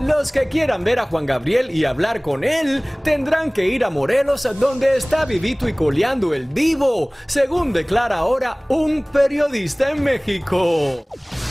Los que quieran ver a Juan Gabriel y hablar con él tendrán que ir a Morelos, donde está vivito y coleando el divo, según declara ahora un periodista en México.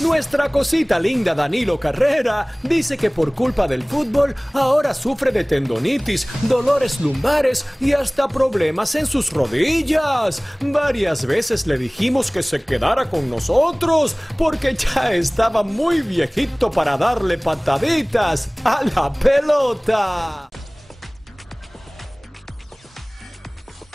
Nuestra cosita linda Danilo Carrera dice que por culpa del fútbol ahora sufre de tendonitis, dolores lumbares y hasta problemas en sus rodillas. Varias veces le dijimos que se quedara con nosotros porque ya estaba muy viejito para darle pataditas a la pelota.